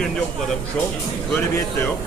yerinde yok bu kadar bu şov. Böyle bir et de yok.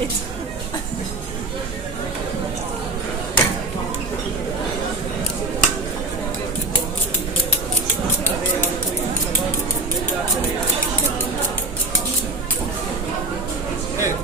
Et.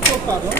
Çok pardon.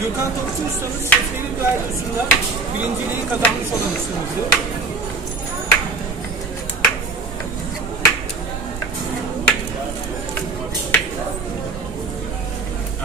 Gökhan Topçu ustamız şeflerin dueltosunda birinciliği kazanmış olan ustamızdı.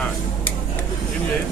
Evet. Şimdi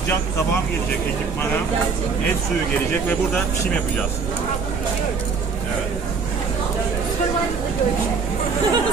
sıcak tabağım gelecek ekipmana. Et suyu gelecek ve burada pişim yapacağız.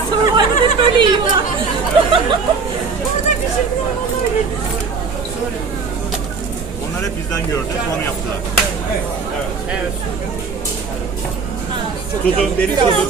Survivor'da hep böyle yiyorlar. Burada pişirdiler onlar öyle. Onları hep bizden gördü, sonra yaptılar. Evet. Evet. Tuzu, deniz tuzu,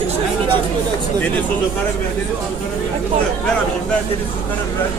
deniz tuzu, karabiber, deniz tuzu, karabiber. Ver abicim, ver deniz tuzu, karabiber.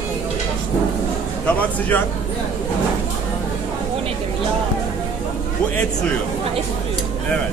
Tabak sıcak. O nedir ya? Bu et suyu. Ha, et suyu. Evet.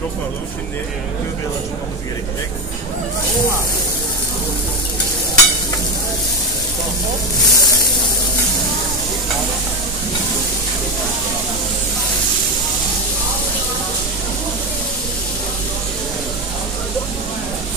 Çok pardon. Şimdi e, göbeği açılmamız gerekecek.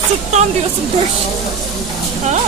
Sırttan diyorsun döş. Ha.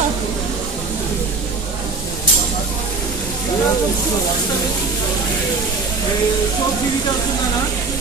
Çok TV'de hazırlanan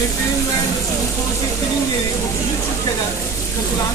şeflerin dueltosunda konseptinin yeri 33 ülkeden katılan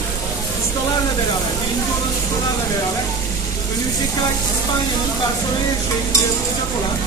ustalarla beraber, birinci olan ustalarla beraber önümüzdeki ay İspanya'nın Barcelona şehrinde yapılacak olan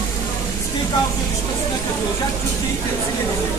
Steakhouse yarışmasına katılacak, Türkiye'yi temsil edecek.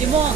Limon.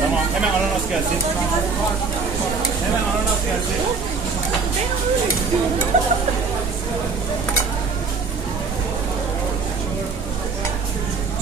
Tamam hemen ananas gelsin. Hemen ananas gelsin.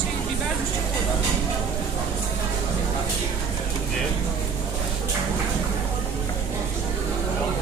Şey, Şimdi.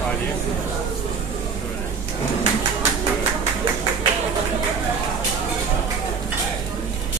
Ali.